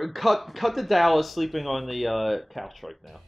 we're cut cut to Dallas sleeping on the uh, couch right now.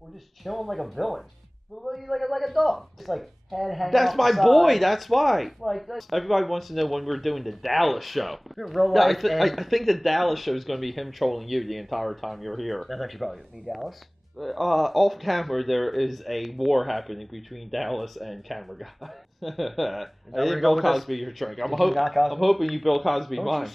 We're just chilling like a villain. Like, like, a, like a dog. It's like head hanging That's my boy. That's why. Like, Everybody wants to know when we're doing the Dallas show. real Yeah, I, th- I, I think the Dallas show is going to be him trolling you the entire time you're here. That's actually probably me, Dallas. Uh, off camera, there is a war happening between Dallas and Camera Guy. I where didn't you go Bill? Cosby your drink. I'm, hope. I'm hoping you Bill Cosby Don't mine.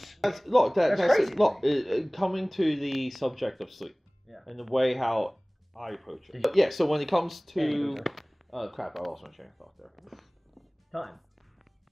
That's, look, that, That's that's, crazy. Look, coming to the subject of sleep Yeah. and the way how I approach it. But yeah, so when it comes to uh, crap, I lost my train of thought there. Time.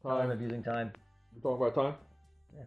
Time, Time. abusing time. We're talking about time. Yeah.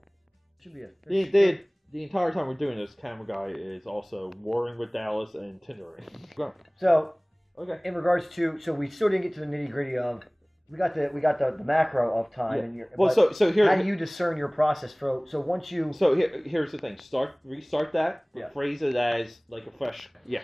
Should be a. The, the, the entire time we're doing this, Camera Guy is also warring with Dallas and Tindering. Go. So, Okay. in regards to, so we still didn't get to the nitty gritty of, we got the we got the, the macro of time Yeah. and your. Well, so so here. how do you discern your process for? So once you. So here, here's the thing. Start, restart that. Yeah. Phrase it as like a fresh. Yeah.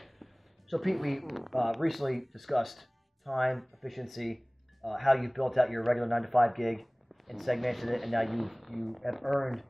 So Pete, we uh, recently discussed time efficiency, uh, how you built out your regular nine to five gig, and segmented it, and now you you have earned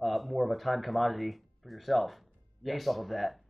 uh, more of a time commodity for yourself based off of that.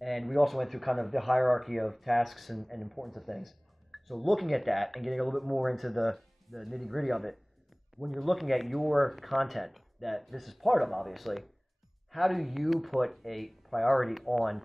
And we also went through kind of the hierarchy of tasks and, and importance of things. So looking at that and getting a little bit more into the, the nitty gritty of it, when you're looking at your content that this is part of, obviously, how do you put a priority on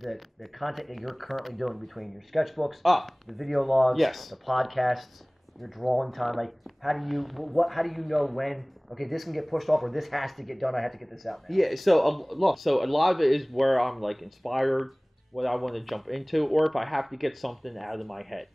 the, the content that you're currently doing between your sketchbooks, Ah, the video logs, Yes. the podcasts, your drawing time? Like, how do you what? How do you know when? Okay, this can get pushed off, or this has to get done. I have to get this out now. yeah. So a, lot. so a lot of it is where I'm like inspired, what I want to jump into, or if I have to get something out of my head,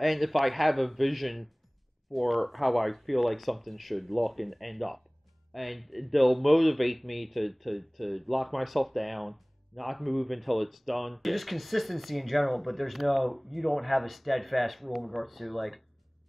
and if I have a vision for how I feel like something should look and end up, and they'll motivate me to to to lock myself down, not move until it's done. Just consistency in general, but there's no, you don't have a steadfast rule in regards to like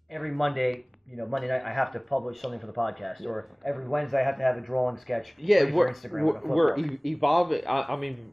every Monday, you know, Monday night I have to publish something for the podcast, or every Wednesday I have to have a drawing sketch. yeah for we're Instagram we're, we're evolving I, I mean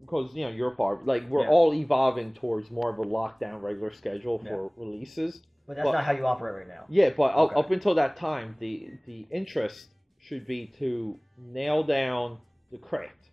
because you know you're part like we're Yeah. all evolving towards more of a lockdown regular schedule for Yeah. releases But that's Well- not how you operate right now. yeah but up, Okay. up until that time the the interest should be to nail down the craft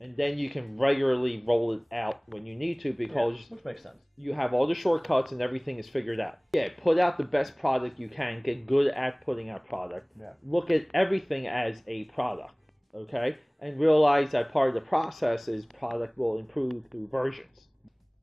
and then you can regularly roll it out when you need to because Yeah, which makes sense. you have all the shortcuts and everything is figured out. Yeah, put out the best product you can. Get good at putting out product. Yeah. Look at everything as a product, okay? And realize that part of the process is product will improve through versions.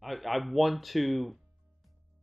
I, I want to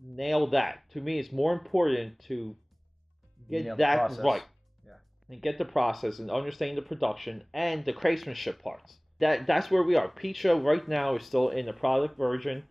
nail that. To me, it's more important to get Nail that right. Yeah. And get the process and understand the production and the craftsmanship parts. That that's where we are. Pete Show right now is still in the product version.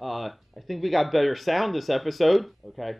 Uh, I think we got better sound this episode. Okay.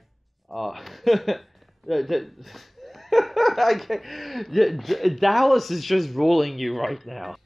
Uh, the- the- I can't- D- D- Dallas is just ruling you right now.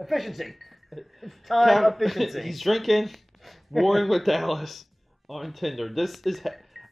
Efficiency. It's time Cam- efficiency. he's drinking, warring with Dallas on Tinder. This is,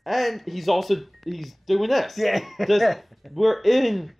and he's also he's doing this. yeah. Just- We're in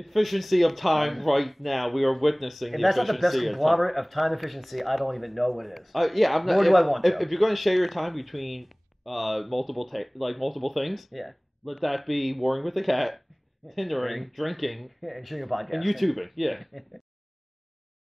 efficiency of time right now. We are witnessing if the that's not the best of time. conglomerate of time efficiency, I don't even know what it is. Uh, yeah, I'm not. Nor do if, I want if, to. if you're going to share your time between uh multiple ta- like multiple things, Yeah. let that be warring with the cat, Tindering, drinking, and shooting a podcast. and YouTubing. Yeah.